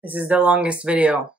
This is the longest video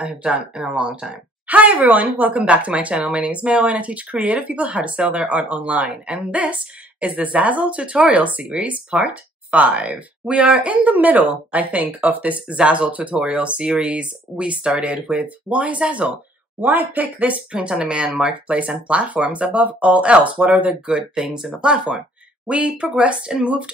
I have done in a long time. Hi everyone, welcome back to my channel. My name is Mey and I teach creative people how to sell their art online. And this is the Zazzle tutorial series, part five. We are in the middle, I think, of this Zazzle tutorial series. We started with why Zazzle? Why pick this print-on-demand marketplace and platforms above all else? What are the good things in the platform? We progressed and moved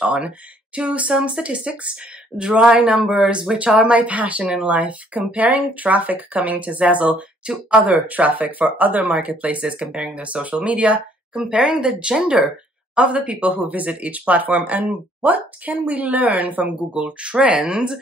on to some statistics, dry numbers, which are my passion in life, comparing traffic coming to Zazzle to other traffic for other marketplaces, comparing their social media, comparing the gender of the people who visit each platform, and what can we learn from Google Trends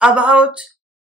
about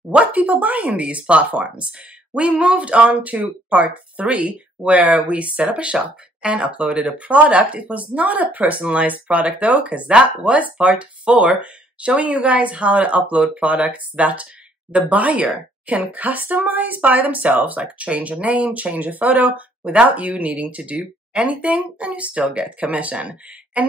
what people buy in these platforms. We moved on to part three, where we set up a shop and uploaded a product. It was not a personalized product though, because that was part four, showing you guys how to upload products that the buyer can customize by themselves, like change a name, change a photo, without you needing to do anything, and you still get commission. And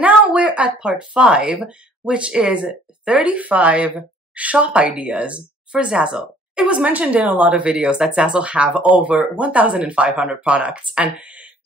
now we're at part five, which is 35 shop ideas for Zazzle. It was mentioned in a lot of videos that Zazzle have over 1,500 products. And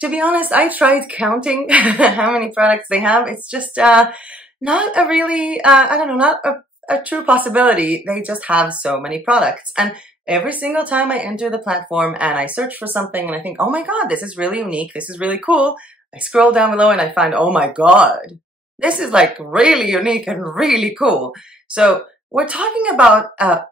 to be honest, I tried counting how many products they have. It's just uh, not a really, uh, I don't know, not a, a true possibility. They just have so many products. And every single time I enter the platform and I search for something and I think, oh my God, this is really unique. This is really cool. I scroll down below and I find, oh my God, this is like really unique and really cool. So we're talking about a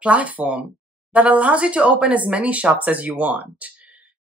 platform that allows you to open as many shops as you want,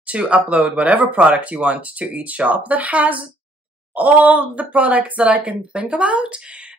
to upload whatever product you want to each shop that has all the products that I can think about.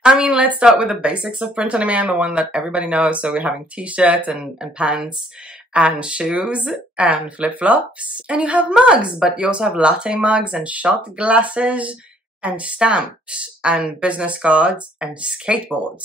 I mean, let's start with the basics of print on demand, the one that everybody knows. So we're having t-shirts and, and pants and shoes and flip-flops. And you have mugs, but you also have latte mugs and shot glasses and stamps and business cards and skateboards.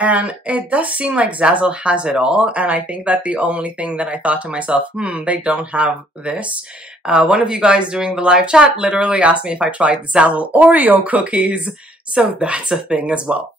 And it does seem like Zazzle has it all. And I think that the only thing that I thought to myself, hmm, they don't have this. Uh, one of you guys during the live chat literally asked me if I tried Zazzle Oreo cookies. So that's a thing as well.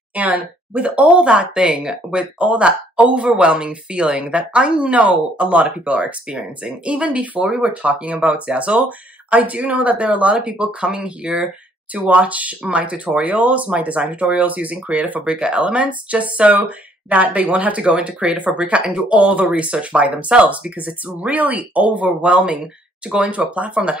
And with all that thing, with all that overwhelming feeling that I know a lot of people are experiencing, even before we were talking about Zazzle, I do know that there are a lot of people coming here to watch my tutorials, my design tutorials using Creative Fabrica elements, just so that they won't have to go into Creative Fabrica and do all the research by themselves because it's really overwhelming to go into a platform that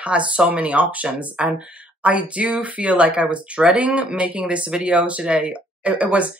has so many options. And I do feel like I was dreading making this video today. It, it was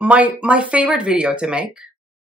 my, my favorite video to make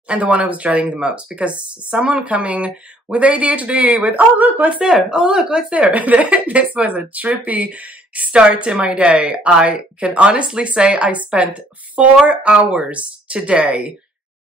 and the one I was dreading the most because someone coming with ADHD with, oh, look, what's there? Oh, look, what's there? this was a trippy start to my day. I can honestly say I spent four hours today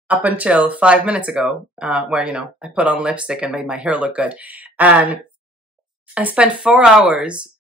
up until five minutes ago, uh, where, you know, I put on lipstick and made my hair look good. And I spent four hours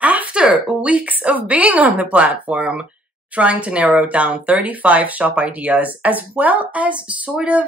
after weeks of being on the platform trying to narrow down 35 shop ideas as well as sort of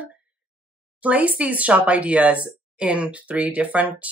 place these shop ideas in three different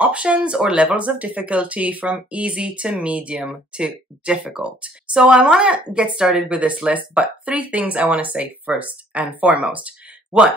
options or levels of difficulty from easy to medium to difficult. So I want to get started with this list, but three things I want to say first and foremost. One,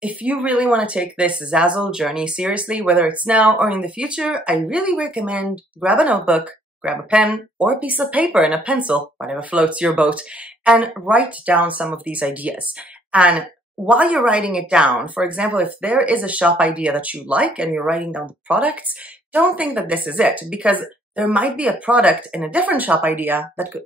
if you really want to take this Zazzle journey seriously, whether it's now or in the future, I really recommend grab a notebook, grab a pen or a piece of paper and a pencil, whatever floats your boat, and write down some of these ideas. And while you're writing it down, for example, if there is a shop idea that you like and you're writing down the products, don't think that this is it because there might be a product in a different shop idea that could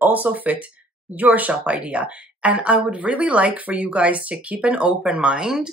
also fit your shop idea. And I would really like for you guys to keep an open mind.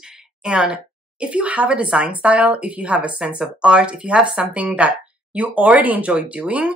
And if you have a design style, if you have a sense of art, if you have something that you already enjoy doing,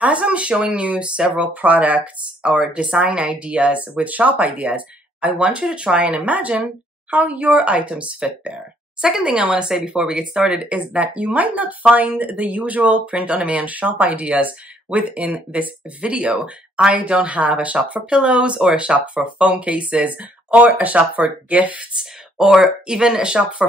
as I'm showing you several products or design ideas with shop ideas, I want you to try and imagine how your items fit there. Second thing I want to say before we get started is that you might not find the usual print on demand shop ideas within this video. I don't have a shop for pillows or a shop for phone cases or a shop for gifts or even a shop for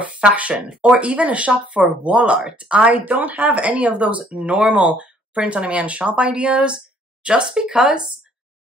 fashion or even a shop for wall art. I don't have any of those normal print on demand shop ideas just because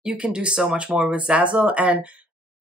you can do so much more with Zazzle. And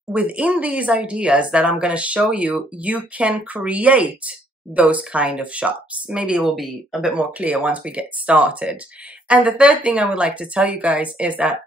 within these ideas that I'm going to show you, you can create those kind of shops. Maybe it will be a bit more clear once we get started. And the third thing I would like to tell you guys is that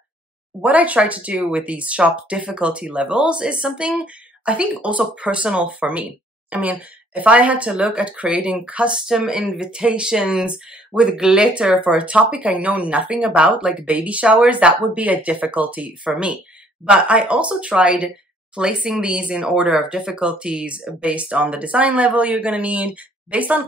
what I try to do with these shop difficulty levels is something I think also personal for me. I mean, if I had to look at creating custom invitations with glitter for a topic I know nothing about, like baby showers, that would be a difficulty for me. But I also tried placing these in order of difficulties based on the design level you're going to need, based on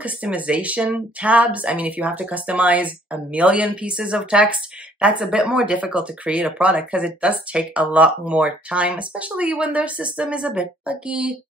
customization tabs. I mean, if you have to customize a million pieces of text, that's a bit more difficult to create a product because it does take a lot more time, especially when their system is a bit buggy.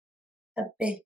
A bit.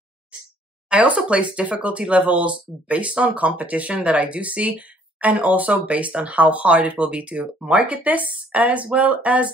I also place difficulty levels based on competition that I do see and also based on how hard it will be to market this as well as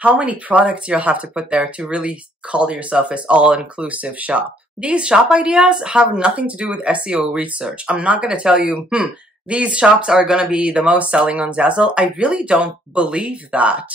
how many products you'll have to put there to really call yourself this all-inclusive shop. These shop ideas have nothing to do with SEO research. I'm not going to tell you, hmm, these shops are going to be the most selling on Zazzle. I really don't believe that.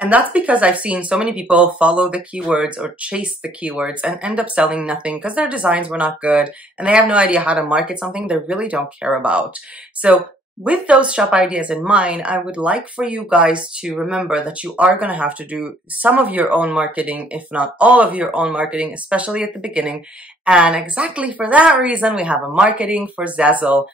And that's because I've seen so many people follow the keywords or chase the keywords and end up selling nothing because their designs were not good and they have no idea how to market something they really don't care about. So with those shop ideas in mind, I would like for you guys to remember that you are going to have to do some of your own marketing, if not all of your own marketing, especially at the beginning. And exactly for that reason, we have a marketing for Zazzle,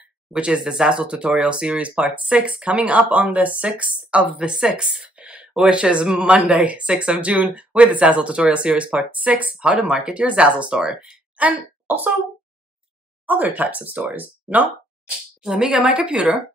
which is the Zazzle tutorial series part six coming up on the 6th of the 6th, which is Monday, 6th of June with the Zazzle tutorial series part six, how to market your Zazzle store. And also other types of stores. No? Let me get my computer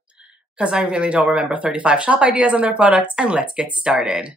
because I really don't remember 35 shop ideas and their products, and let's get started.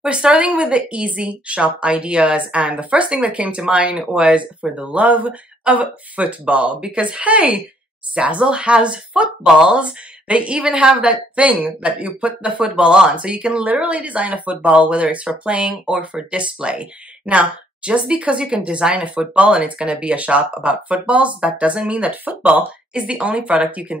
We're starting with the easy shop ideas, and the first thing that came to mind was for the love of football, because hey, Zazzle has footballs. They even have that thing that you put the football on. So you can literally design a football, whether it's for playing or for display. Now, just because you can design a football and it's going to be a shop about footballs, that doesn't mean that football is the only product you can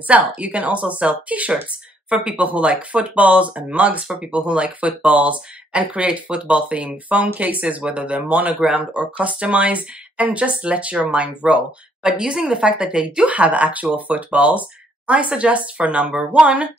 sell. You can also sell t-shirts for people who like footballs and mugs for people who like footballs and create football themed phone cases, whether they're monogrammed or customized and just let your mind roll. But using the fact that they do have actual footballs, I suggest for number one,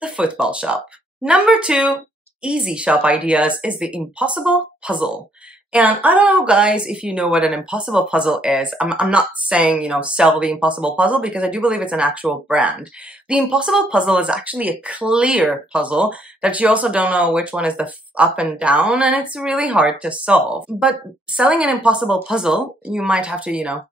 the football shop. Number two, easy shop ideas is the impossible puzzle. And I don't know, guys, if you know what an impossible puzzle is. I'm, I'm not saying, you know, sell the impossible puzzle because I do believe it's an actual brand. The impossible puzzle is actually a clear puzzle that you also don't know which one is the up and down and it's really hard to solve. But selling an impossible puzzle, you might have to, you know,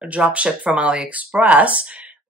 drop ship from AliExpress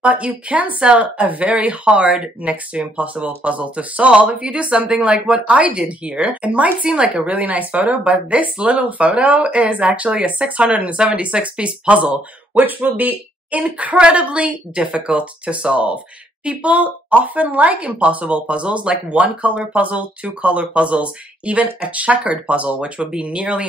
but you can sell a very hard next to impossible puzzle to solve if you do something like what I did here. It might seem like a really nice photo, but this little photo is actually a 676 piece puzzle, which will be incredibly difficult to solve. People often like impossible puzzles, like one color puzzle, two color puzzles, even a checkered puzzle, which would be nearly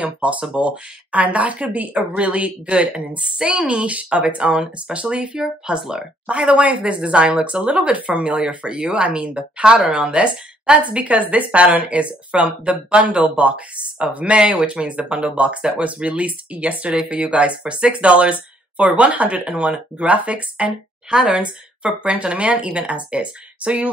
impossible. And that could be a really good and insane niche of its own, especially if you're a puzzler. By the way, if this design looks a little bit familiar for you, I mean the pattern on this, that's because this pattern is from the bundle box of May, which means the bundle box that was released yesterday for you guys for $6 for 101 graphics and patterns for print on demand even as is. So you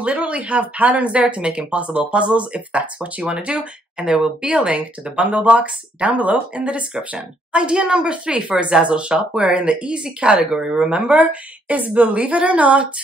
literally have patterns there to make impossible puzzles if that's what you want to do, and there will be a link to the bundle box down below in the description. Idea number three for a Zazzle shop, we're in the easy category, remember, is believe it or not,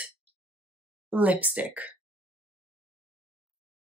lipstick.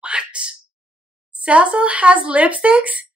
What? Zazzle has lipsticks?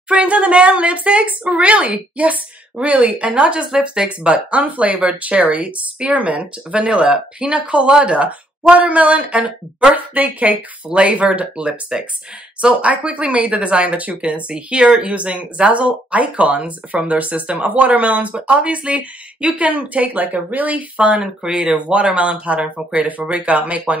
Print on demand lipsticks? Really? Yes, really. And not just lipsticks, but unflavored cherry, spearmint, vanilla, pina colada, watermelon, and birthday cake flavored lipsticks. So I quickly made the design that you can see here using Zazzle icons from their system of watermelons, but obviously you can take like a really fun and creative watermelon pattern from Creative Fabrica, make one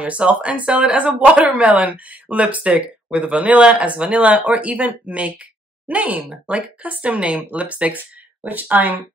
yourself, and sell it as a watermelon lipstick with vanilla as vanilla, or even make name, like custom name lipsticks, which I'm,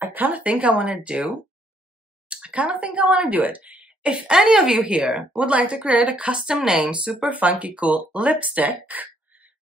I kind of think I want to do. I kind of think I want to do it. if any of you here would like to create a custom name, super funky cool lipstick,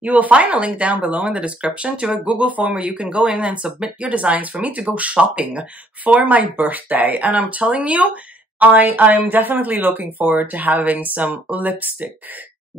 you will find a link down below in the description to a Google form where you can go in and submit your designs for me to go shopping for my birthday. And I'm telling you, I, I'm definitely looking forward to having some lipstick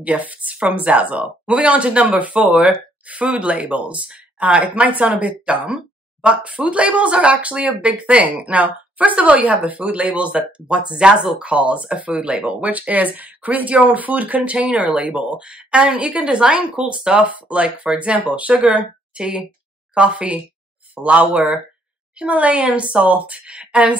gifts from Zazzle. Moving on to number four, food labels. Uh, it might sound a bit dumb, but food labels are actually a big thing. Now, First of all, you have the food labels that what Zazzle calls a food label, which is create your own food container label. And you can design cool stuff like, for example, sugar, tea, coffee, flour, Himalayan salt, and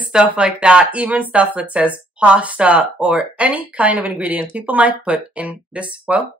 stuff like that. Even stuff that says pasta or any kind of ingredient people might put in this, well,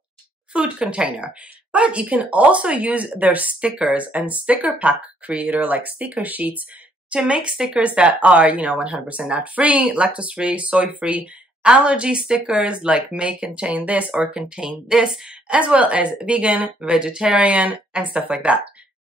food container. But you can also use their stickers and sticker pack creator like sticker sheets to make stickers that are, you know, 100% nut free, lactose free, soy free, allergy stickers like may contain this or contain this, as well as vegan, vegetarian, and stuff like that.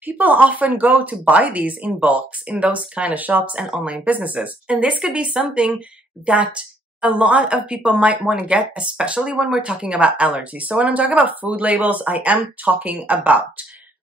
People often go to buy these in bulks in those kind of shops and online businesses. And this could be something that a lot of people might want to get, especially when we're talking about allergies. So when I'm talking about food labels, I am talking about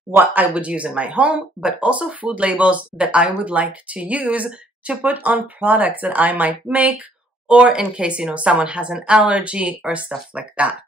what I would use in my home, but also food labels that I would like to use to put on products that I might make or in case, you know, someone has an allergy or stuff like that.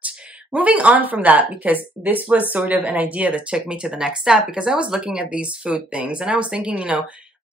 Moving on from that, because this was sort of an idea that took me to the next step, because I was looking at these food things and I was thinking, you know,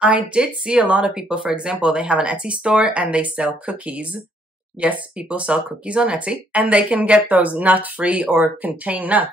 I did see a lot of people, for example, they have an Etsy store and they sell cookies. Yes, people sell cookies on Etsy and they can get those nut free or contain nut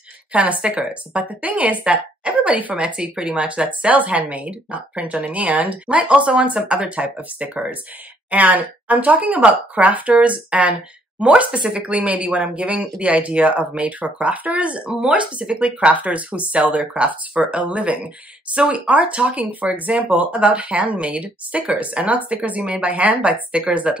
kind of stickers. But the thing is that everybody from Etsy pretty much that sells handmade, not print on demand, might also want some other type of stickers. And I'm talking about crafters and more specifically, maybe when I'm giving the idea of made for crafters, more specifically crafters who sell their crafts for a living. So we are talking, for example, about handmade stickers and not stickers you made by hand, but stickers that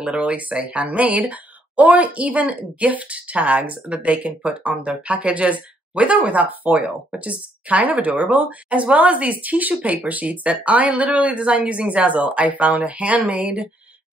literally say handmade or even gift tags that they can put on their packages with or without foil, which is kind of adorable, as well as these tissue paper sheets that I literally designed using Zazzle. I found a handmade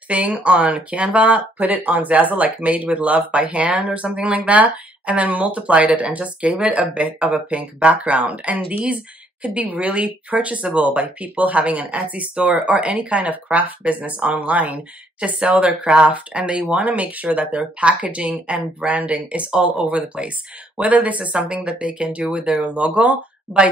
thing on Canva, put it on Zazzle, like made with love by hand or something like that, and then multiplied it and just gave it a bit of a pink background. And these could be really purchasable by people having an Etsy store or any kind of craft business online to sell their craft and they want to make sure that their packaging and branding is all over the place. Whether this is something that they can do with their logo by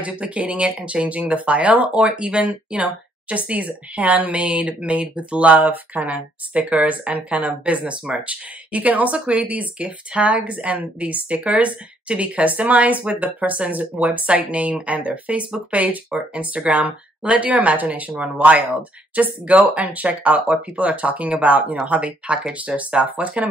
duplicating it and changing the file or even, you know, just these handmade, made with love kind of stickers and kind of business merch. You can also create these gift tags and these stickers to be customized with the person's website name and their Facebook page or Instagram. Let your imagination run wild. Just go and check out what people are talking about, you know, how they package their stuff, what kind of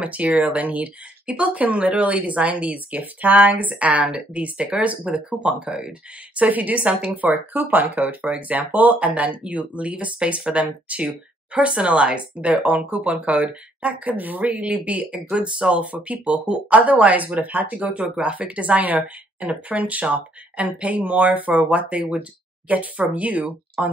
material they need. People can literally design these gift tags and these stickers with a coupon code. So if you do something for a coupon code, for example, and then you leave a space for them to personalize their own coupon code, that could really be a good solve for people who otherwise would have had to go to a graphic designer and a print shop and pay more for what they would get from you on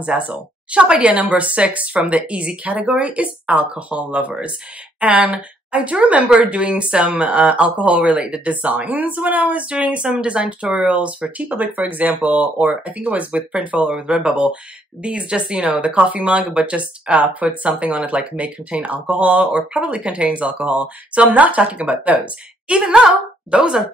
Zazzle. Shop idea number six from the easy category is alcohol lovers. And I do remember doing some uh, alcohol related designs when I was doing some design tutorials for TeePublic, for example, or I think it was with Printful or with Redbubble. These just, you know, the coffee mug, but just uh, put something on it like may contain alcohol or probably contains alcohol. So I'm not talking about those, even though those are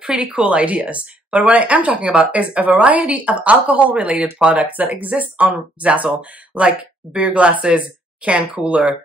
pretty cool ideas. But what I am talking about is a variety of alcohol related products that exist on Zazzle, like beer glasses, can cooler,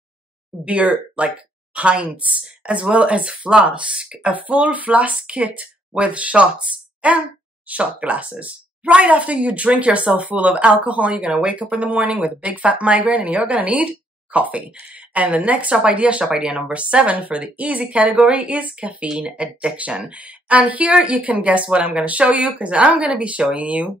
beer, like pints, as well as flask, a full flask kit with shots and shot glasses. Right after you drink yourself full of alcohol, you're gonna wake up in the morning with a big fat migraine and you're gonna need coffee. And the next shop idea, shop idea number seven for the easy category is caffeine addiction. And here you can guess what I'm gonna show you because I'm gonna be showing you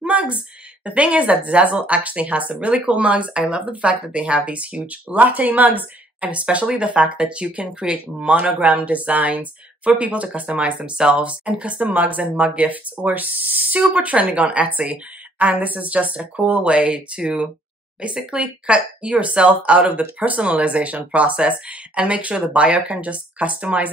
mugs. The thing is that Zazzle actually has some really cool mugs. I love the fact that they have these huge latte mugs and especially the fact that you can create monogram designs for people to customize themselves and custom mugs and mug gifts were super trending on Etsy. And this is just a cool way to Basically, cut yourself out of the personalization process and make sure the buyer can just customize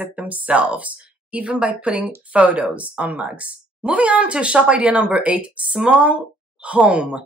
it themselves, even by putting photos on mugs. Moving on to shop idea number eight, small home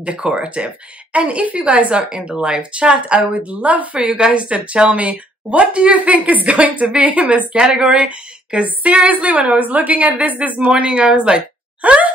decorative. And if you guys are in the live chat, I would love for you guys to tell me what do you think is going to be in this category? Because seriously, when I was looking at this this morning, I was like, huh?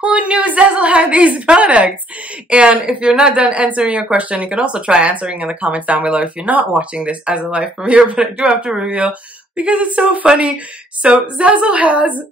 Who knew Zazzle had these products? And if you're not done answering your question, you can also try answering in the comments down below if you're not watching this as a live premiere, but I do have to reveal because it's so funny. So Zazzle has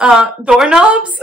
uh, doorknobs,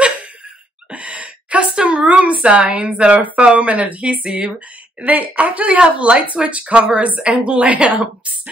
custom room signs that are foam and adhesive, they actually have light switch covers and lamps.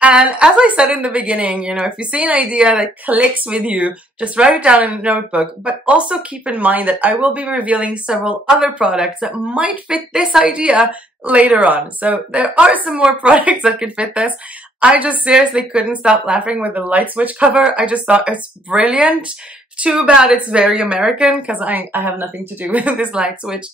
And as I said in the beginning, you know, if you see an idea that clicks with you, just write it down in a notebook, but also keep in mind that I will be revealing several other products that might fit this idea later on. So there are some more products that could fit this. I just seriously couldn't stop laughing with the light switch cover. I just thought it's brilliant. Too bad it's very American because I, I have nothing to do with this light switch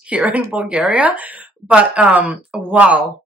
here in Bulgaria. But um, wow,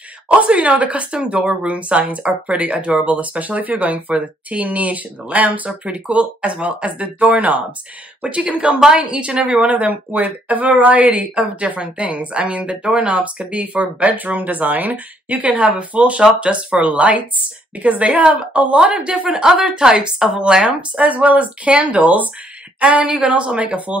also, you know, the custom door room signs are pretty adorable, especially if you're going for the teen niche. The lamps are pretty cool, as well as the doorknobs. But you can combine each and every one of them with a variety of different things. I mean, the doorknobs could be for bedroom design. You can have a full shop just for lights, because they have a lot of different other types of lamps, as well as candles. And you can also make a full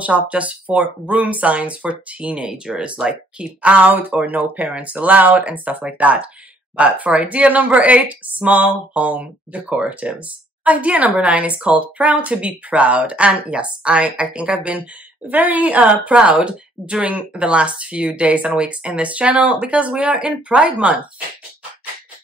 shop just for room signs for teenagers, like keep out or no parents allowed and stuff like that. But for idea number eight, small home decoratives. Idea number nine is called Proud to be Proud. And yes, I, I think I've been very uh, proud during the last few days and weeks in this channel because we are in Pride Month.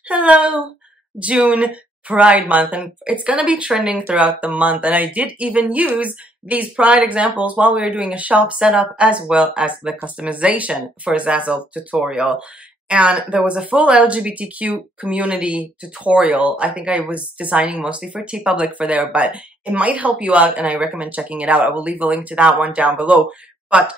Hello, June Pride Month, and it's going to be trending throughout the month. And I did even use these Pride examples while we were doing a shop setup as well as the customization for Zazzle tutorial. And there was a full LGBTQ community tutorial. I think I was designing mostly for TeePublic for there, but it might help you out and I recommend checking it out. I will leave a link to that one down below. But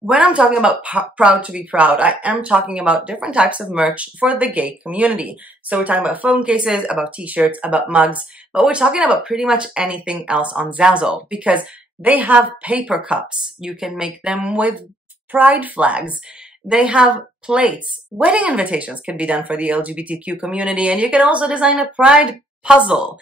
when I'm talking about proud to be proud, I am talking about different types of merch for the gay community. So we're talking about phone cases, about t-shirts, about mugs, but we're talking about pretty much anything else on Zazzle because they have paper cups. You can make them with pride flags. They have plates. Wedding invitations can be done for the LGBTQ community and you can also design a pride puzzle.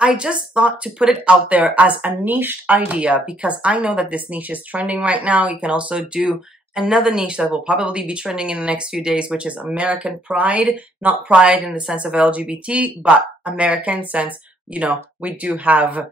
I just thought to put it out there as a niche idea because I know that this niche is trending right now. You can also do another niche that will probably be trending in the next few days, which is American Pride. Not pride in the sense of LGBT, but American sense, you know, we do have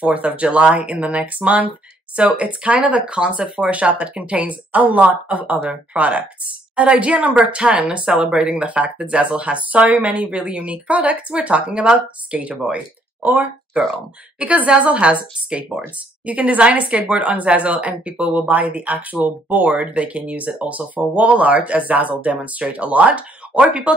4th of July in the next month. So it's kind of a concept for a shop that contains a lot of other products. At idea number 10, celebrating the fact that Zazzle has so many really unique products, we're talking about Skater Boy or girl because Zazzle has skateboards. You can design a skateboard on Zazzle and people will buy the actual board. They can use it also for wall art as Zazzle demonstrate a lot or people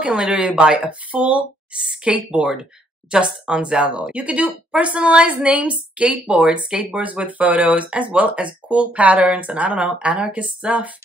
can literally buy a full skateboard just on Zazzle. You could do personalized name skateboards, skateboards with photos as well as cool patterns and I don't know, anarchist stuff.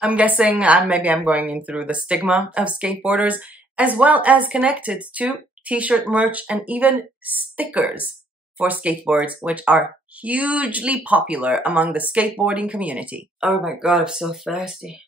I'm guessing uh, maybe I'm going in through the stigma of skateboarders as well as connected to t-shirt merch, and even stickers for skateboards, which are hugely popular among the skateboarding community. Oh my god, I'm so thirsty.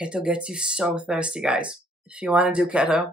Keto gets you so thirsty, guys. If you want to do keto,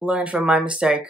learn from my mistake.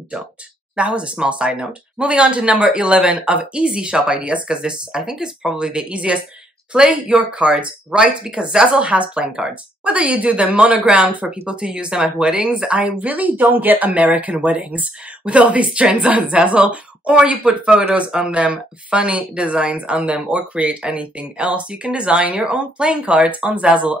Don't. That was a small side note. Moving on to number 11 of easy shop ideas, because this, I think, is probably the easiest. Play your cards right because Zazzle has playing cards. Whether you do them monogrammed for people to use them at weddings, I really don't get American weddings with all these trends on Zazzle, or you put photos on them, funny designs on them, or create anything else. You can design your own playing cards on Zazzle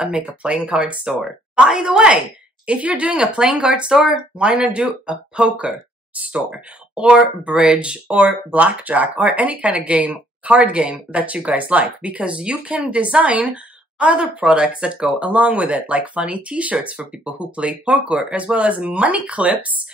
and make a playing card store. By the way, if you're doing a playing card store, why not do a poker store or bridge or blackjack or any kind of game card game that you guys like because you can design other products that go along with it, like funny t-shirts for people who play poker, as well as money clips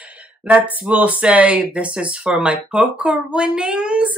that will say this is for my poker winnings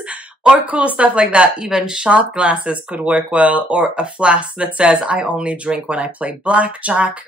or cool stuff like that. Even shot glasses could work well or a flask that says I only drink when I play blackjack.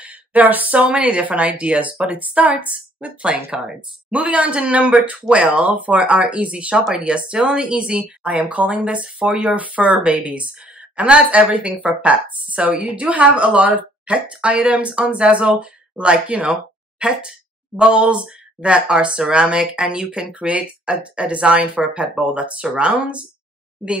There are so many different ideas, but it starts with playing cards. Moving on to number 12 for our easy shop idea. Still on the easy, I am calling this for your fur babies. And that's everything for pets. So you do have a lot of pet items on Zazzle, like, you know, pet bowls that are ceramic and you can create a, a design for a pet bowl that surrounds the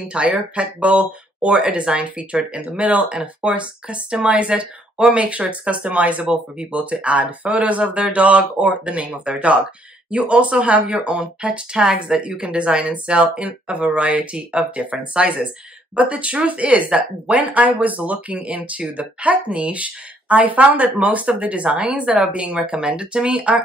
entire pet bowl or a design featured in the middle and of course customize it or make sure it's customizable for people to add photos of their dog or the name of their dog. You also have your own pet tags that you can design and sell in a variety of different sizes. But the truth is that when I was looking into the pet niche, I found that most of the designs that are being recommended to me are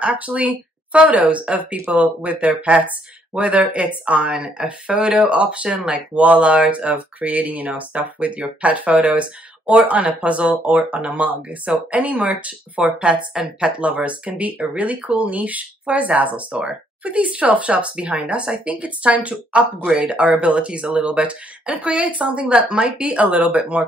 actually photos of people with their pets, whether it's on a photo option like wall art of creating, you know, stuff with your pet photos or on a puzzle or on a mug. So any merch for pets and pet lovers can be a really cool niche for a Zazzle store. With these 12 shops behind us, I think it's time to upgrade our abilities a little bit and create something that might be a little bit more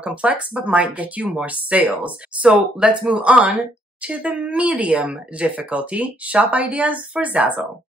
complex, but might get you more sales. So let's move on to the medium difficulty shop ideas for Zazzle.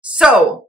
So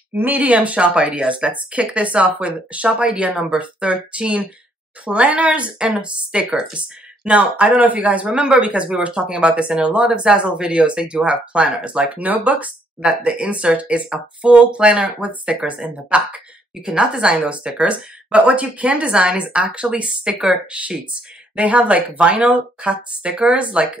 medium shop ideas. Let's kick this off with shop idea number 13, planners and stickers. Now, I don't know if you guys remember because we were talking about this in a lot of Zazzle videos. They do have planners like notebooks that the insert is a full planner with stickers in the back. You cannot design those stickers, but what you can design is actually sticker sheets. They have like vinyl cut stickers, like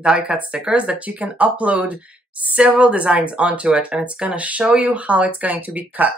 die cut stickers that you can upload several designs onto it and it's going to show you how it's going to be cut.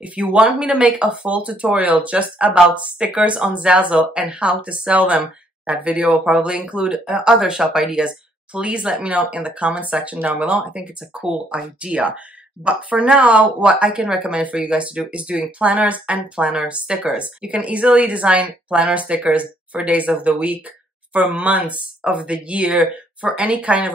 If you want me to make a full tutorial just about stickers on Zazzle and how to sell them, that video will probably include uh, other shop ideas. Please let me know in the comment section down below. I think it's a cool idea. But for now, what I can recommend for you guys to do is doing planners and planner stickers. You can easily design planner stickers for days of the week, for months of the year for any kind of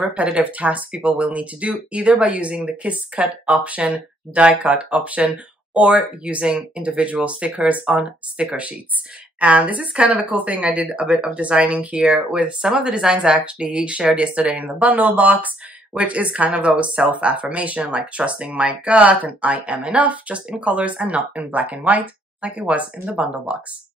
repetitive task people will need to do, either by using the kiss cut option, die cut option, or using individual stickers on sticker sheets. And this is kind of a cool thing. I did a bit of designing here with some of the designs I actually shared yesterday in the bundle box, which is kind of those self-affirmation, like trusting my gut and I am enough, just in colors and not in black and white, like it was in the bundle box.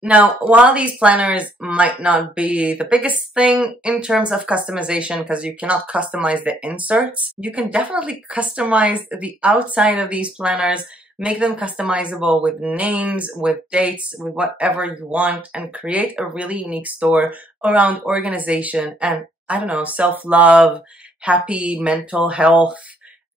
Now, while these planners might not be the biggest thing in terms of customization because you cannot customize the inserts, you can definitely customize the outside of these planners, make them customizable with names, with dates, with whatever you want, and create a really unique store around organization and, I don't know, self-love, happy mental health,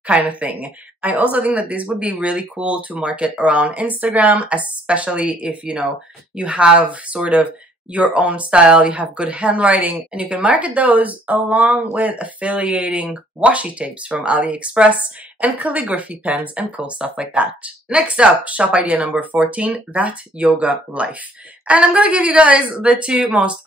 kind of thing. I also think that this would be really cool to market around Instagram, especially if, you know, you have sort of your own style, you have good handwriting, and you can market those along with affiliating washi tapes from AliExpress and calligraphy pens and cool stuff like that. Next up, shop idea number 14, that yoga life. And I'm gonna give you guys the two most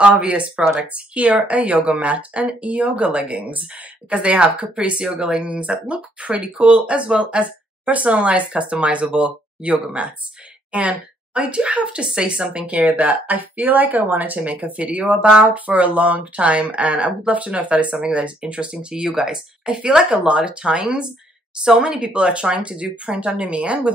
obvious products here, a yoga mat and yoga leggings, because they have capris yoga leggings that look pretty cool, as well as personalized customizable yoga mats. And I do have to say something here that I feel like I wanted to make a video about for a long time, and I would love to know if that is something that is interesting to you guys. I feel like a lot of times, so many people are trying to do print on demand with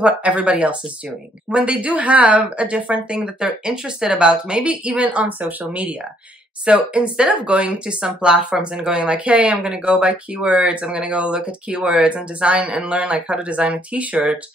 what everybody else is doing. When they do have a different thing that they're interested about, maybe even on social media. So instead of going to some platforms and going like, hey, I'm going to go by keywords, I'm going to go look at keywords and design and learn like how to design a t-shirt,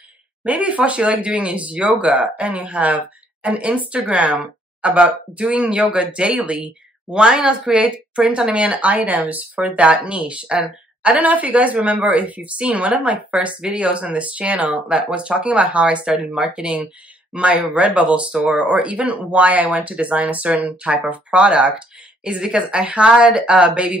Maybe if what you like doing is yoga and you have an Instagram about doing yoga daily, why not create print on demand items for that niche? And I don't know if you guys remember if you've seen one of my first videos on this channel that was talking about how I started marketing my Redbubble store or even why I went to design a certain type of product is because I had a baby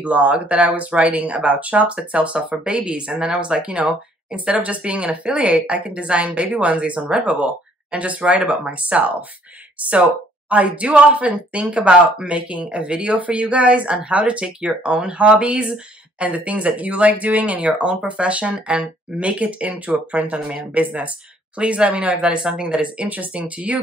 blog that I was writing about shops that sell stuff for babies. And then I was like, you know, instead of just being an affiliate, I can design baby onesies on Redbubble and just write about myself. So I do often think about making a video for you guys on how to take your own hobbies and the things that you like doing in your own profession and make it into a print on demand business. Please let me know if that is something that is interesting to you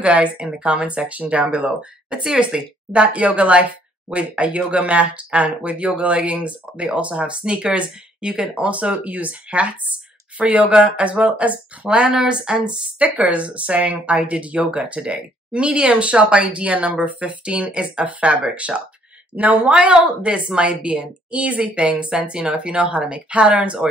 guys in the comment section down below. But seriously, that yoga life with a yoga mat and with yoga leggings, they also have sneakers. You can also use hats for yoga as well as planners and stickers saying I did yoga today. Medium shop idea number 15 is a fabric shop. Now, while this might be an easy thing, since, you know, if you know how to make patterns or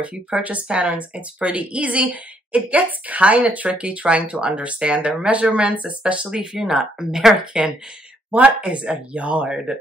if you purchase patterns, it's pretty easy. It gets kind of tricky trying to understand their measurements, especially if you're not American. What is a yard?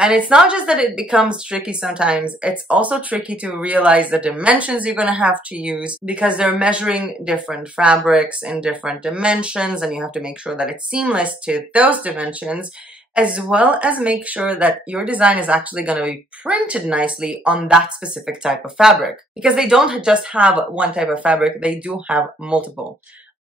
And it's not just that it becomes tricky sometimes, it's also tricky to realize the dimensions you're going to have to use because they're measuring different fabrics in different dimensions and you have to make sure that it's seamless to those dimensions as well as make sure that your design is actually going to be printed nicely on that specific type of fabric because they don't just have one type of fabric, they do have multiple.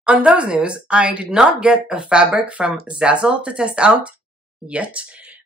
On those news, I did not get a fabric from Zazzle to test out yet.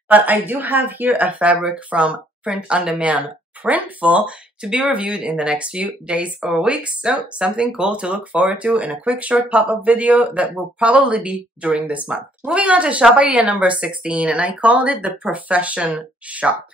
But I do have here a fabric from Print On Demand Printful to be reviewed in the next few days or weeks. So something cool to look forward to in a quick short pop-up video that will probably be during this month. Moving on to shop idea number 16 and I called it the profession shop.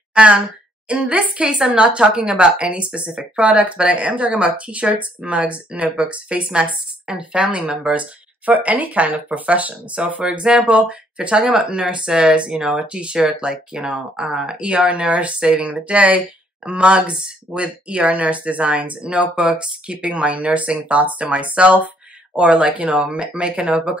And in this case, I'm not talking about any specific product, but I am talking about t-shirts, mugs, notebooks, face masks, and family members for any kind of profession. So, for example, if you're talking about nurses, you know, a t-shirt like, you know, uh, ER nurse saving the day, mugs with ER nurse designs, notebooks, keeping my nursing thoughts to myself, or like, you know, make a notebook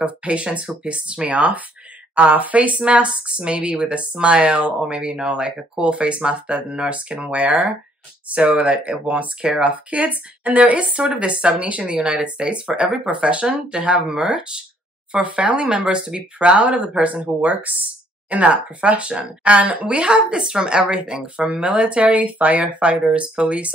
of patients who pissed me off. Uh, face masks, maybe with a smile, or maybe, you know, like a cool face mask that a nurse can wear so that it won't scare off kids. And there is sort of this sub niche in the United States for every profession to have merch for family members to be proud of the person who works in that profession. And we have this from everything from military, firefighters, police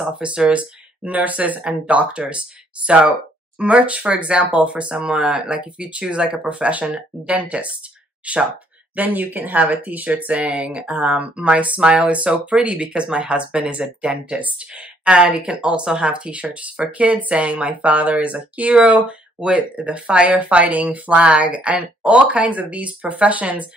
officers, nurses, and doctors. So merch, for example, for someone, like if you choose like a profession, dentist shop, then you can have a t-shirt saying, um, my smile is so pretty because my husband is a dentist. And you can also have t-shirts for kids saying, my father is a hero with the firefighting flag and all kinds of these professions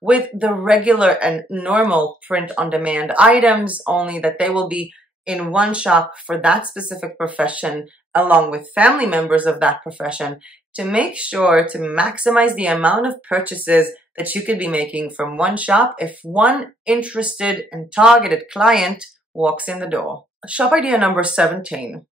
with the regular and normal print on demand items, only that they will be in one shop for that specific profession along with family members of that profession to make sure to maximize the amount of purchases that you could be making from one shop if one interested and targeted client walks in the door. Shop idea number 17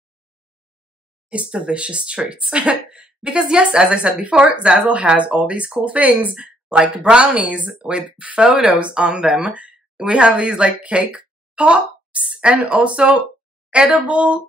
is delicious treats. because yes, as I said before, Zazzle has all these cool things like brownies with photos on them. We have these like cake pops and also edible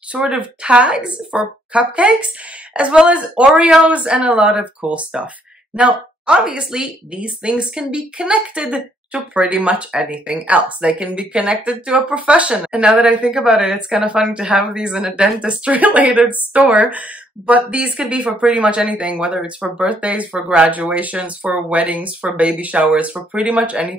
sort of tags for cupcakes, as well as Oreos and a lot of cool stuff. Now, obviously, these things can be connected to pretty much anything else. They can be connected to a profession. And now that I think about it, it's kind of funny to have these in a dentist related store, but these could be for pretty much anything, whether it's for birthdays, for graduations, for weddings, for baby showers, for pretty much any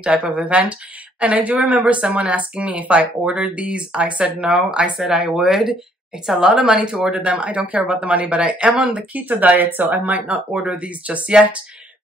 type of event. And I do remember someone asking me if I ordered these. I said no. I said I would. It's a lot of money to order them. I don't care about the money, but I am on the keto diet, so I might not order these just yet.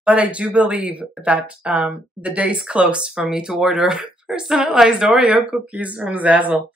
But I do believe that um, the day's close for me to order personalized Oreo cookies from Zazzle.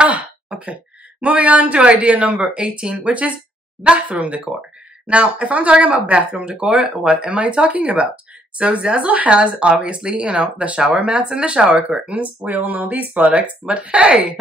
Ah, okay. Moving on to idea number 18, which is bathroom decor. Now, if I'm talking about bathroom decor, what am I talking about? So Zazzle has, obviously, you know, the shower mats and the shower curtains. We all know these products, but hey,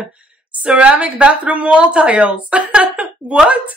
ceramic bathroom wall tiles. what?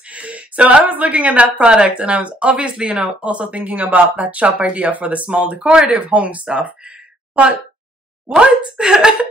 So I was looking at that product and I was obviously, you know, also thinking about that shop idea for the small decorative home stuff. But what?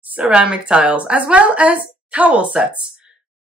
ceramic tiles, as well as towel sets.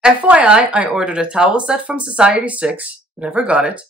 FYI, I ordered a towel set from Society 6, never got it.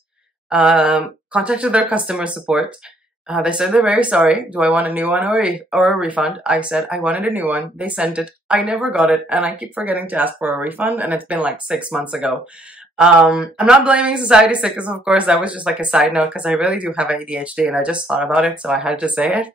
Um, contacted their customer support. Uh, they said they're very sorry. Do I want a new one or a, or a refund? I said I wanted a new one. They sent it. I never got it, and I keep forgetting to ask for a refund, and it's been like six months ago. Um, I'm not blaming Society 6, of course. That was just like a side note because I really do have ADHD and I just thought about it, so I had to say it.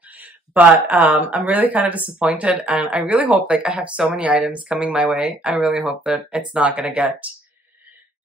But um, I'm really kind of disappointed and I really hope, like, I have so many items coming my way. I really hope that it's not going to get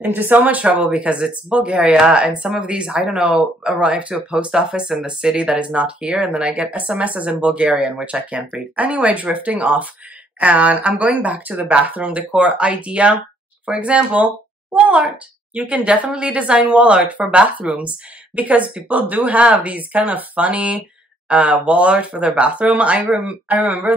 into so much trouble because it's Bulgaria and some of these, I don't know, arrive to a post office in the city that is not here and then I get SMSs in Bulgarian, which I can't read. Anyway, drifting off and I'm going back to the bathroom decor idea. For example, wall art. You can definitely design wall art for bathrooms because people do have these kind of funny uh, wall art for their bathroom. I rem I remember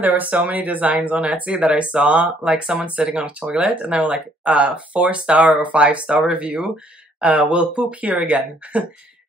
there were so many designs on Etsy that I saw, like someone sitting on a toilet, and they were like, uh, four star or five star review. Uh, will poop here again.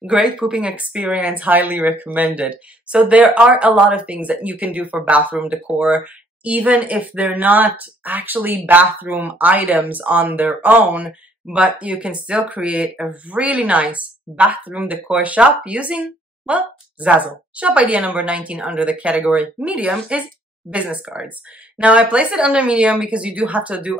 Great pooping experience, highly recommended. So there are a lot of things that you can do for bathroom decor, even if they're not actually bathroom items on their own but you can still create a really nice bathroom decor shop using, well, Zazzle. Shop idea number 19 under the category medium is business cards. Now I place it under medium because you do have to do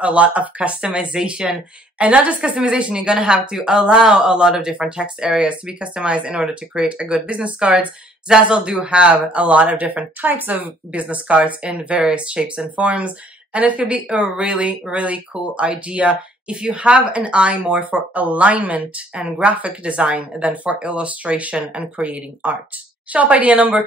a lot of customization and not just customization, you're going to have to allow a lot of different text areas to be customized in order to create a good business cards. Zazzle do have a lot of different types of business cards in various shapes and forms and it could be a really, really cool idea if you have an eye more for alignment and graphic design than for illustration and creating art. Shop idea number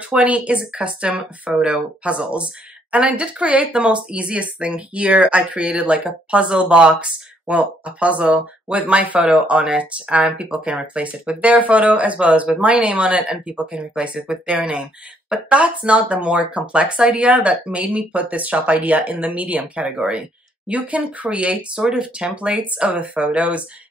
20 is custom photo puzzles. And I did create the most easiest thing here. I created like a puzzle box well, a puzzle with my photo on it and people can replace it with their photo as well as with my name on it and people can replace it with their name. But that's not the more complex idea that made me put this shop idea in the medium category. You can create sort of templates of the photos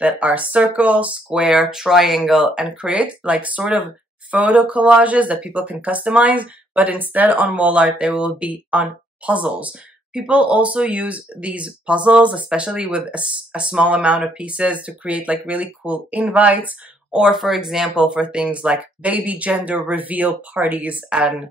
that are circle, square, triangle, and create like sort of photo collages that people can customize, but instead on wall art, they will be on puzzles. People also use these puzzles, especially with a, a, small amount of pieces to create like really cool invites or for example, for things like baby gender reveal parties and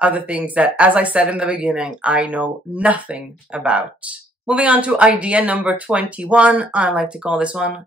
other things that, as I said in the beginning, I know nothing about. Moving on to idea number 21, I like to call this one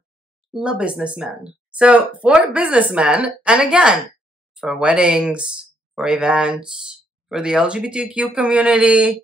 La Businessman. So for businessmen, and again, for weddings, for events, for the LGBTQ community,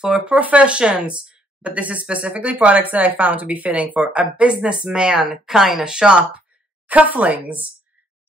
for professions, but this is specifically products that I found to be fitting for a businessman kind of shop. Cufflinks,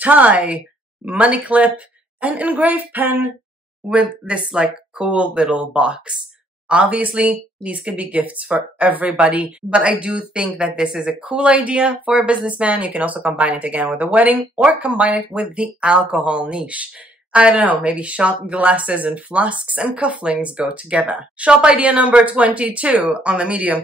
tie, money clip, and engraved pen with this like cool little box. Obviously, these could be gifts for everybody, but I do think that this is a cool idea for a businessman. You can also combine it again with a wedding or combine it with the alcohol niche. I don't know, maybe shot glasses and flasks and cufflinks go together. Shop idea number 22 on the medium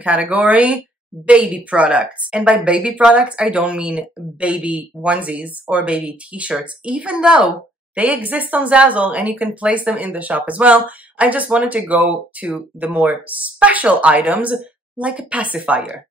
category, baby products. And by baby products, I don't mean baby onesies or baby t-shirts, even though they exist on Zazzle and you can place them in the shop as well. I just wanted to go to the more special items like a pacifier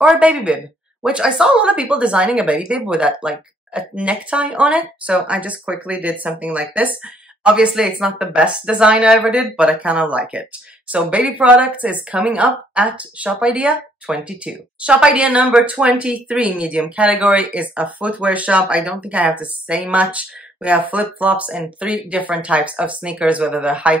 or a baby bib, which I saw a lot of people designing a baby bib with that like a necktie on it. So I just quickly did something like this. Obviously, it's not the best design I ever did, but I kind of like it. So baby products is coming up at Shop Idea 22. Shop Idea number 23 medium category is a footwear shop. I don't think I have to say much. We have flip-flops and three different types of sneakers, whether they're high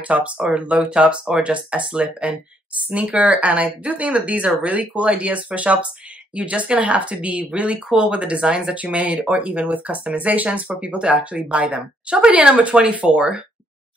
tops or low tops or just a slip and sneaker. And I do think that these are really cool ideas for shops. You're just going to have to be really cool with the designs that you made or even with customizations for people to actually buy them. Shop idea number 24.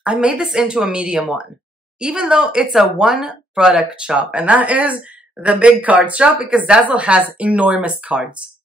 I made this into a medium one, even though it's a one product shop and that is the big card shop because Zazzle has enormous cards.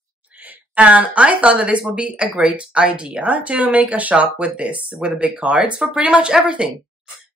And I thought that this would be a great idea to make a shop with this, with the big cards for pretty much everything.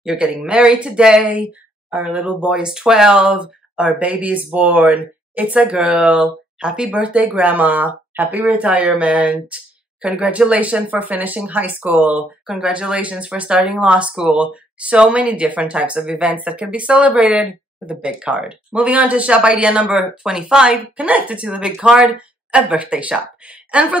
You're getting married today, our little boy is 12, our baby is born, it's a girl. Happy birthday, grandma. Happy retirement. Congratulations for finishing high school. Congratulations for starting law school. So many different types of events that can be celebrated with a big card. Moving on to shop idea number 25, connected to the big card, a birthday shop. And for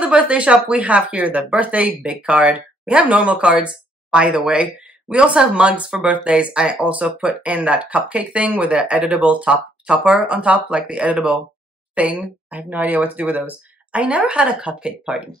the birthday shop, we have here the birthday big card. We have normal cards, by the way. We also have mugs for birthdays. I also put in that cupcake thing with the editable top topper on top, like the editable thing. I have no idea what to do with those. I never had a cupcake party.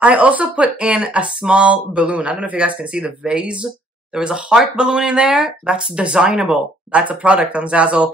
I also put in a small balloon. I don't know if you guys can see the vase. There was a heart balloon in there. That's designable. That's a product on Zazzle,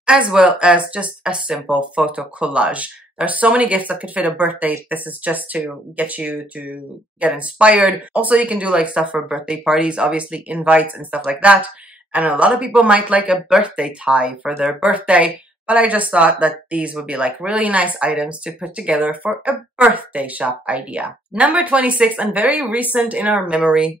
as well as just a simple photo collage. There's so many gifts that could fit a birthday. This is just to get you to get inspired. Also, you can do like stuff for birthday parties, obviously invites and stuff like that. And a lot of people might like a birthday tie for their birthday, but I just thought that these would be like really nice items to put together for a birthday shop idea. Number 26 and very recent in our memory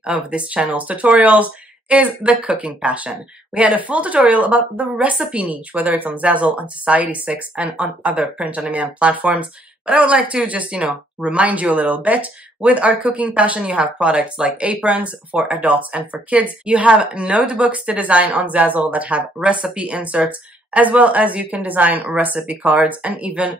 of this channel's tutorials is the cooking passion. We had a full tutorial about the recipe niche, whether it's on Zazzle, on Society6, and on other print on demand platforms. But I would like to just, you know, remind you a little bit. With our cooking passion, you have products like aprons for adults and for kids. You have notebooks to design on Zazzle that have recipe inserts, as well as you can design recipe cards and even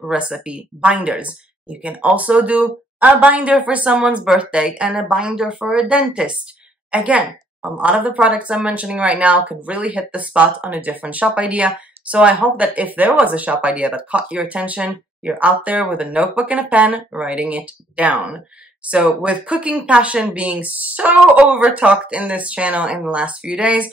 recipe binders. You can also do a binder for someone's birthday and a binder for a dentist. Again, a lot of the products I'm mentioning right now could really hit the spot on a different shop idea. So I hope that if there was a shop idea that caught your attention, you're out there with a notebook and a pen writing it down. So with cooking passion being so overtalked in this channel in the last few days,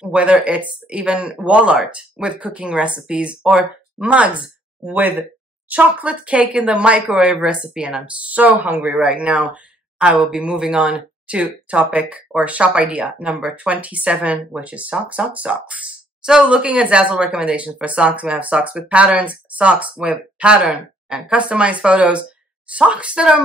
whether it's even wall art with cooking recipes or mugs with chocolate cake in the microwave recipe, and I'm so hungry right now, I will be moving on to topic or shop idea number 27, which is socks, socks, socks. So looking at Zazzle recommendations for socks, we have socks with patterns, socks with pattern and customized photos, socks that are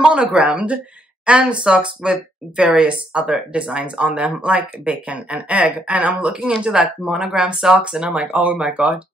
monogrammed, and socks with various other designs on them, like bacon and egg. And I'm looking into that monogram socks and I'm like, oh my God.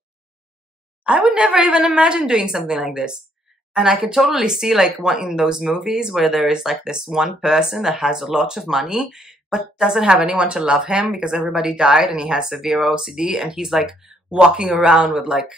I would never even imagine doing something like this. And I could totally see like one in those movies where there is like this one person that has a lot of money, but doesn't have anyone to love him because everybody died and he has severe OCD and he's like walking around with like,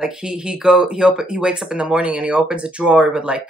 like he, he go, he open, he wakes up in the morning and he opens a drawer with like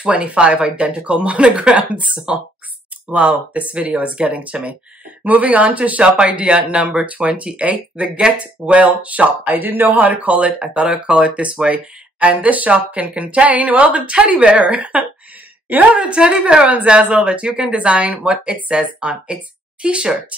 25 identical monogrammed socks. Wow, this video is getting to me. Moving on to shop idea number 28, the Get Well shop. I didn't know how to call it. I thought I'd call it this way. And this shop can contain, well, the teddy bear. you have a teddy bear on Zazzle that you can design what it says on its t-shirt.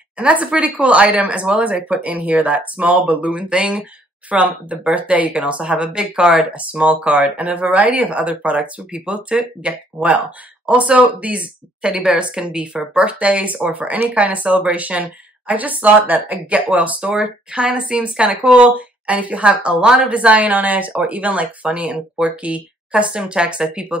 And that's a pretty cool item, as well as I put in here that small balloon thing from the birthday. You can also have a big card, a small card, and a variety of other products for people to get well. Also, these teddy bears can be for birthdays or for any kind of celebration. I just thought that a get well store kind of seems kind of cool. And if you have a lot of design on it or even like funny and quirky custom text that people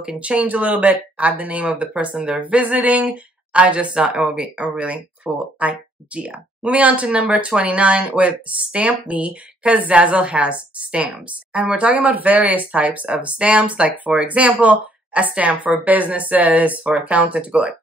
can change a little bit, add the name of the person they're visiting, I just thought it would be a really cool idea. Moving on to number 29 with Stamp Me, because Zazzle has stamps. And we're talking about various types of stamps, like for example, a stamp for businesses, for accountant to go like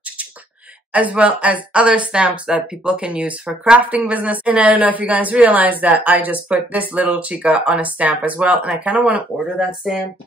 as well as other stamps that people can use for crafting business. And I don't know if you guys realize that I just put this little chica on a stamp as well. And I kind of want to order that stamp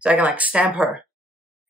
so I can like stamp her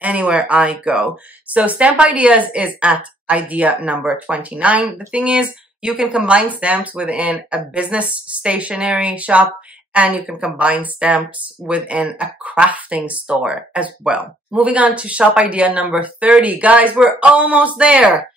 anywhere I go. So stamp ideas is at idea number 29. The thing is, you can combine stamps within a business stationery shop and you can combine stamps within a crafting store as well. Moving on to shop idea number 30. Guys, we're almost there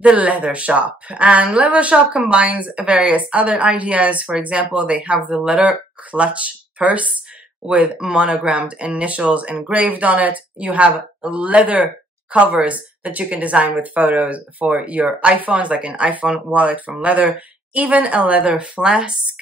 the leather shop. And leather shop combines various other ideas. For example, they have the leather clutch purse with monogrammed initials engraved on it. You have leather covers that you can design with photos for your iPhones, like an iPhone wallet from leather, even a leather flask,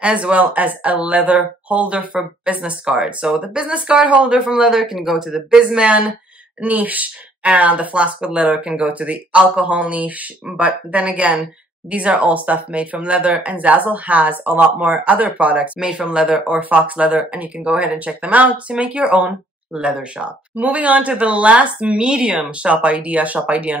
as well as a leather holder for business cards. So the business card holder from leather can go to the Bizman niche and the flask with leather can go to the alcohol niche. But then again, these are all stuff made from leather and Zazzle has a lot more other products made from leather or fox leather and you can go ahead and check them out to make your own leather shop. Moving on to the last medium shop idea, shop idea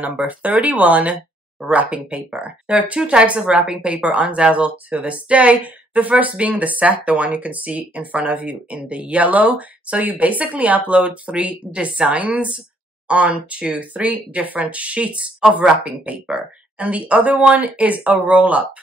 number 31, wrapping paper. There are two types of wrapping paper on Zazzle to this day. The first being the set, the one you can see in front of you in the yellow. So you basically upload three designs onto three different sheets of wrapping paper. And the other one is a roll up.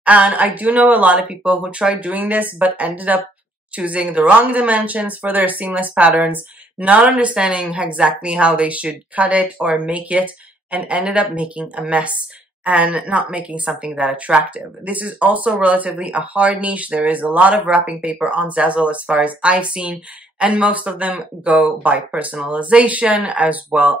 And I do know a lot of people who tried doing this, but ended up choosing the wrong dimensions for their seamless patterns, not understanding exactly how they should cut it or make it, and ended up making a mess and not making something that attractive. This is also relatively a hard niche. There is a lot of wrapping paper on Zazzle as far as I've seen, and most of them go by personalization as well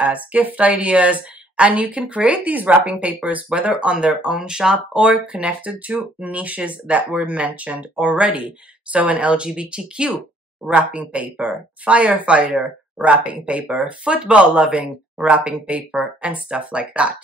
as gift ideas. And you can create these wrapping papers whether on their own shop or connected to niches that were mentioned already. So an LGBTQ wrapping paper, firefighter wrapping paper, football loving wrapping paper, and stuff like that.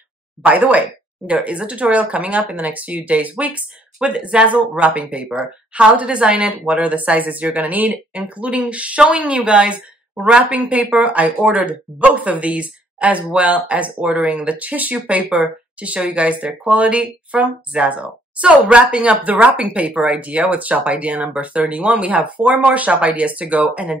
By the way, there is a tutorial coming up in the next few days, weeks with Zazzle wrapping paper, how to design it, what are the sizes you're gonna need, including showing you guys wrapping paper. I ordered both of these as well as ordering the tissue paper to show you guys their quality from Zazzle. So wrapping up the wrapping paper idea with shop idea number 31, we have four more shop ideas to go in a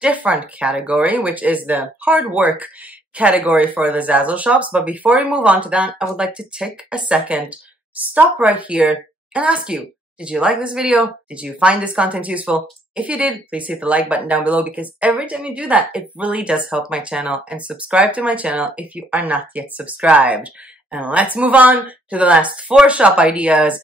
different category, which is the hard work category for the Zazzle shops. But before we move on to that, I would like to take a second, stop right here and ask you, did you like this video? Did you find this content useful? If you did, please hit the like button down below because every time you do that, it really does help my channel and subscribe to my channel if you are not yet subscribed. And let's move on to the last four shop ideas,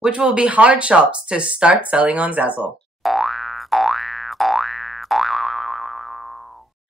which will be hard shops to start selling on Zazzle.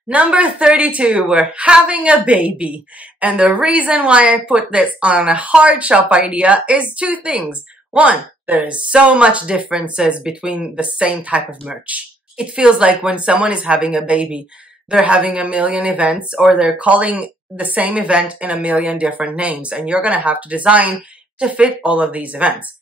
Number 32, we're having a baby. And the reason why I put this on a hard shop idea is two things. One, there is so much differences between the same type of merch. It feels like when someone is having a baby, they're having a million events or they're calling the same event in a million different names and you're going to have to design to fit all of these events.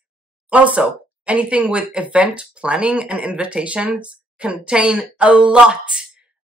Also, anything with event planning and invitations contain a lot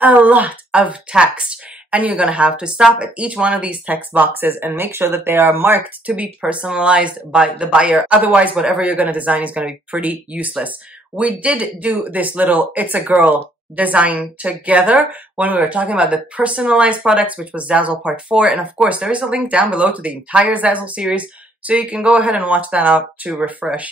a lot of text and you're going to have to stop at each one of these text boxes and make sure that they are marked to be personalized by the buyer. Otherwise, whatever you're going to design is going to be pretty useless. We did do this little It's a Girl design together when we were talking about the personalized products, which was Zazzle Part 4. And of course, there is a link down below to the entire Zazzle series. So you can go ahead and watch that out to refresh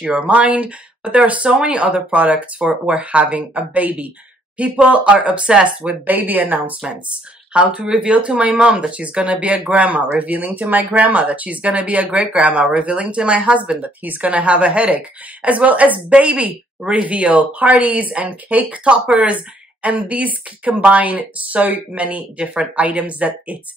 your mind. But there are so many other products for we're having a baby. People are obsessed with baby announcements. How to reveal to my mom that she's gonna be a grandma, revealing to my grandma that she's gonna be a great grandma, revealing to my husband that he's gonna have a headache, as well as baby reveal parties and cake toppers. And these combine so many different items that it's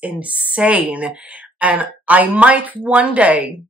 insane. And I might one day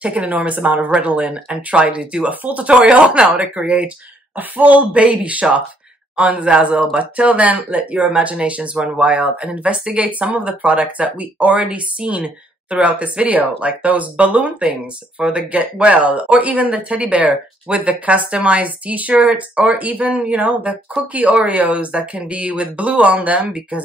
take an enormous amount of Ritalin and try to do a full tutorial on how to create a full baby shop on Zazzle, but till then, let your imaginations run wild and investigate some of the products that we already seen throughout this video, like those balloon things for the get well, or even the teddy bear with the customized t-shirts, or even, you know, the cookie Oreos that can be with blue on them because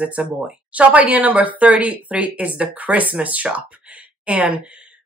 it's a boy. Shop idea number 33 is the Christmas shop. And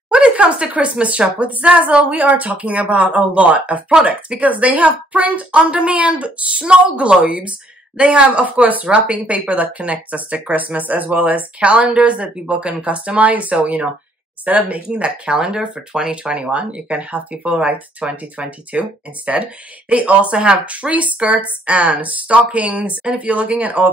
when it comes to Christmas shop with Zazzle, we are talking about a lot of products because they have print on demand snow globes. They have, of course, wrapping paper that connects us to Christmas as well as calendars that people can customize. So, you know, instead of making that calendar for 2021, you can have people write 2022 instead. They also have tree skirts and stockings. And if you're looking at all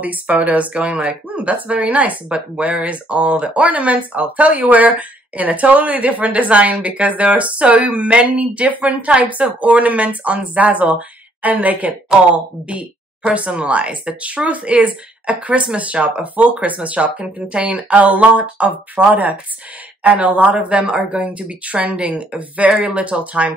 these photos going like, hmm, that's very nice, but where is all the ornaments? I'll tell you where in a totally different design because there are so many different types of ornaments on Zazzle and they can all be personalized. The truth is a Christmas shop, a full Christmas shop can contain a lot of products and a lot of them are going to be trending very little time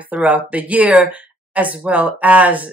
throughout the year as well as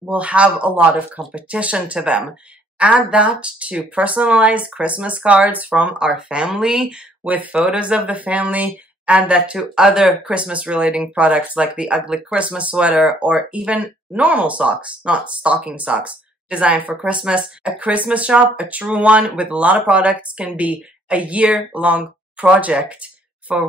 will have a lot of competition to them. Add that to personalized Christmas cards from our family with photos of the family. Add that to other Christmas relating products like the ugly Christmas sweater or even normal socks, not stocking socks designed for Christmas. A Christmas shop, a true one with a lot of products can be a year long project for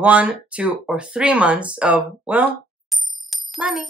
one, two, or three months of, well, money.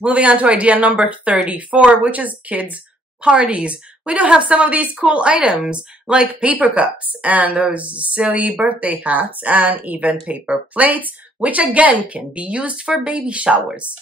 Moving on to idea number 34, which is kids parties. We do have some of these cool items like paper cups and those silly birthday hats and even paper plates, which again can be used for baby showers.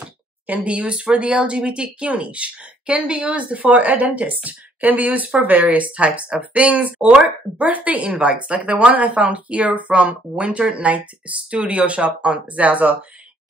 can be used for the LGBTQ niche, can be used for a dentist, can be used for various types of things, or birthday invites, like the one I found here from Winter Night Studio Shop on Zazzle.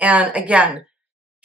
And again,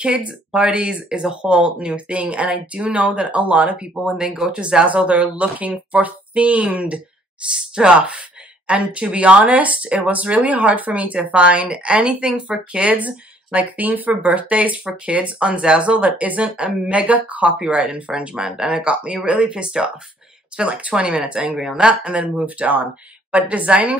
kids parties is a whole new thing. And I do know that a lot of people, when they go to Zazzle, they're looking for themed stuff. And to be honest, it was really hard for me to find anything for kids, like theme for birthdays for kids on Zazzle that isn't a mega copyright infringement. And it got me really pissed off. Spent like 20 minutes angry on that and then moved on. But designing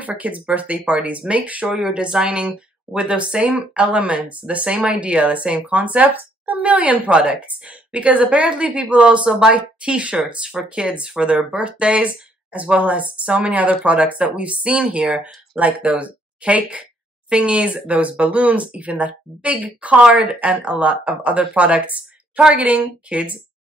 for kids' birthday parties, make sure you're designing with the same elements, the same idea, the same concept, a million products. Because apparently people also buy t-shirts for kids for their birthdays, as well as so many other products that we've seen here, like those cake thingies, those balloons, even that big card, and a lot of other products targeting kids'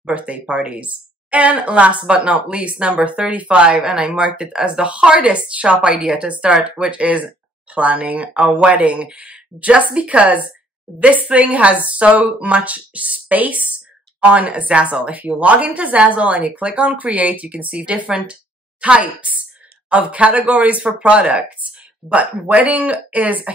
birthday parties. And last but not least, number 35, and I marked it as the hardest shop idea to start, which is planning a wedding just because this thing has so much space on Zazzle. If you log into Zazzle and you click on create, you can see different types of categories for products. But wedding is a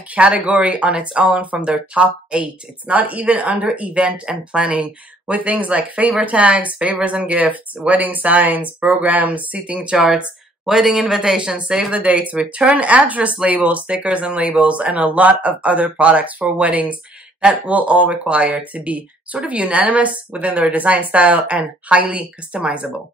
category on its own from their top eight. It's not even under event and planning with things like favor tags, favors and gifts, wedding signs, programs, seating charts, wedding invitations, save the dates, return address labels, stickers and labels, and a lot of other products for weddings that will all require to be sort of unanimous within their design style and highly customizable.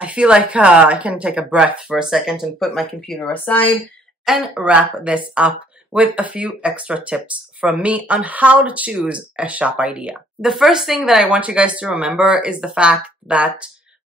I feel like uh, I can take a breath for a second and put my computer aside and wrap this up with a few extra tips from me on how to choose a shop idea. The first thing that I want you guys to remember is the fact that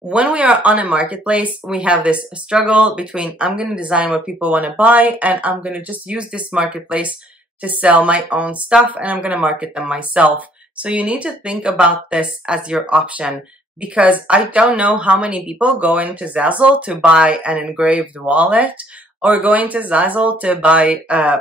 when we are on a marketplace, we have this struggle between I'm going to design what people want to buy and I'm going to just use this marketplace to sell my own stuff and I'm going to market them myself. So you need to think about this as your option because I don't know how many people go into Zazzle to buy an engraved wallet or go into Zazzle to buy a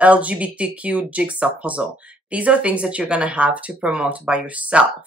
LGBTQ jigsaw puzzle. These are things that you're going to have to promote by yourself.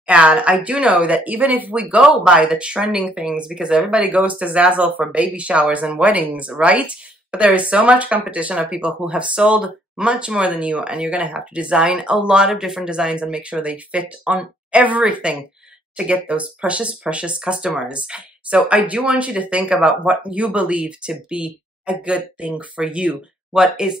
And I do know that even if we go by the trending things, because everybody goes to Zazzle for baby showers and weddings, right? But there is so much competition of people who have sold much more than you, and you're going to have to design a lot of different designs and make sure they fit on everything to get those precious, precious customers. So I do want you to think about what you believe to be a good thing for you. What is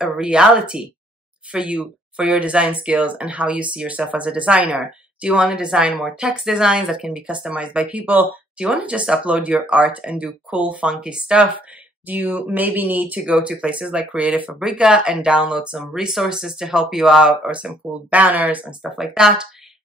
a reality for you, for your design skills, and how you see yourself as a designer? Do you want to design more text designs that can be customized by people? Do you want to just upload your art and do cool, funky stuff? Do you maybe need to go to places like Creative Fabrica and download some resources to help you out or some cool banners and stuff like that?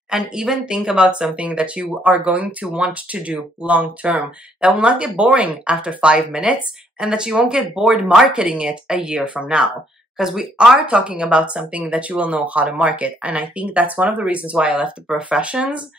And even think about something that you are going to want to do long term that will not get boring after five minutes and that you won't get bored marketing it a year from now because we are talking about something that you will know how to market. And I think that's one of the reasons why I left the professions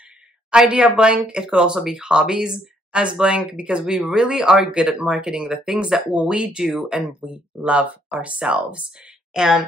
idea blank. It could also be hobbies as blank because we really are good at marketing the things that we do and we love ourselves. And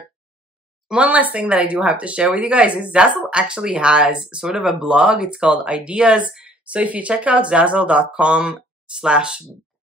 one last thing that I do have to share with you guys is Zazzle actually has sort of a blog. It's called Ideas. So if you check out zazzle.com slash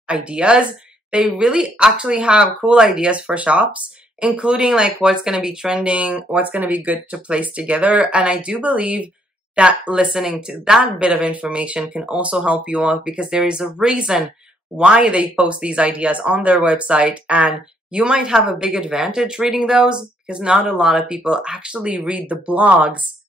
ideas, they really actually have cool ideas for shops including like what's going to be trending, what's going to be good to place together. And I do believe that listening to that bit of information can also help you out because there is a reason why they post these ideas on their website and you might have a big advantage reading those because not a lot of people actually read the blogs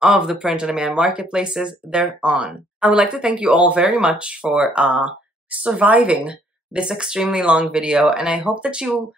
of the print on demand marketplaces they're on. I would like to thank you all very much for uh, surviving this extremely long video and I hope that you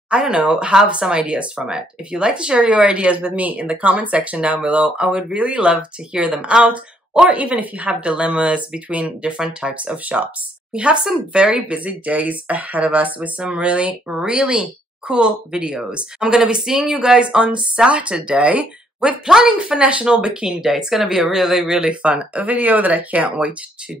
I don't know, have some ideas from it. If you'd like to share your ideas with me in the comment section down below, I would really love to hear them out, or even if you have dilemmas between different types of shops. We have some very busy days ahead of us with some really, really cool videos. I'm going to be seeing you guys on Saturday with planning for National Bikini Day. It's going to be a really, really fun video that I can't wait to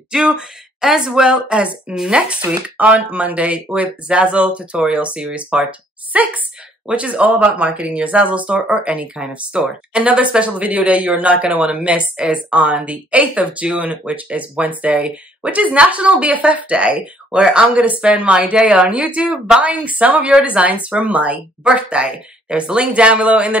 do as well as next week on Monday with Zazzle Tutorial Series Part 6, which is all about marketing your Zazzle store or any kind of store. Another special video day you're not going to want to miss is on the 8th of June, which is Wednesday, which is National BFF Day, where I'm going to spend my day on YouTube buying some of your designs for my birthday. There's a link down below in the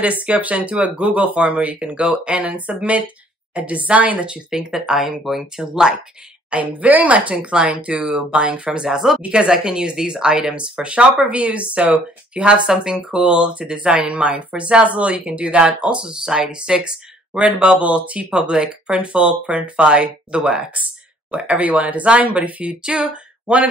description to a Google form where you can go in and submit a design that you think that I am going to like. I'm very much inclined to buying from Zazzle because I can use these items for shop reviews. So if you have something cool to design in mind for Zazzle, you can do that. Also Society6, Redbubble, TeePublic, Printful, Printify, The Wax, wherever you want to design. But if you do want to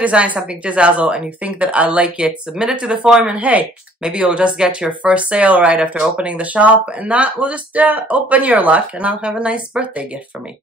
design something to Zazzle and you think that I like it, submit it to the form and hey, maybe you'll just get your first sale right after opening the shop and that will just uh, open your luck and I'll have a nice birthday gift for me.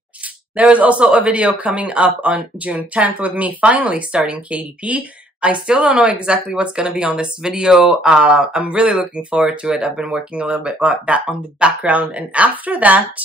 There is also a video coming up on June 10th with me finally starting KDP. I still don't know exactly what's going to be on this video. Uh, I'm really looking forward to it. I've been working a little bit about that on the background. And after that,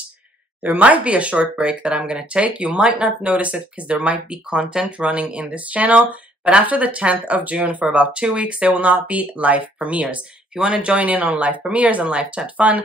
there might be a short break that I'm going to take. You might not notice it because there might be content running in this channel. But after the 10th of June for about two weeks, there will not be live premieres. If you want to join in on live premieres and live chat fun,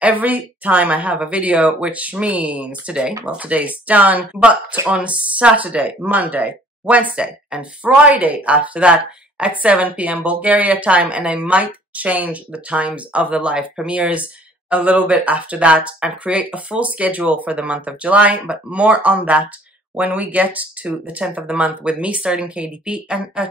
every time I have a video, which means today, well, today's done, but on Saturday, Monday, Wednesday, and Friday after that at 7 p.m. Bulgaria time, and I might change the times of the live premieres a little bit after that and create a full schedule for the month of July, but more on that when we get to the 10th of the month with me starting KDP and a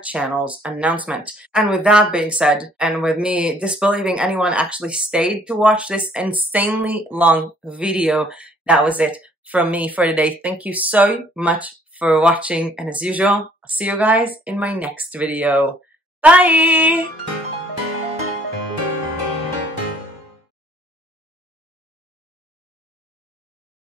channel's announcement. And with that being said, and with me disbelieving anyone actually stayed to watch this insanely long video, that was it from me for today. Thank you so much for watching. And as usual, I'll see you guys in my next video. Bye!